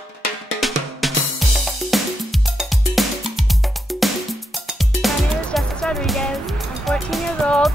My name is Jessica Rodriguez. I'm 14 years old,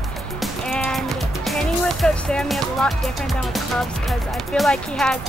and training with Coach Sammy is a lot different than with clubs because I feel like he has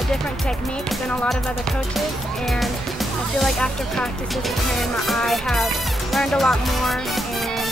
a different technique than a lot of other coaches, and I feel like after practices with him, I have learned a lot more, and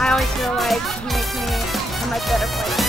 I always feel like he makes me a much better player.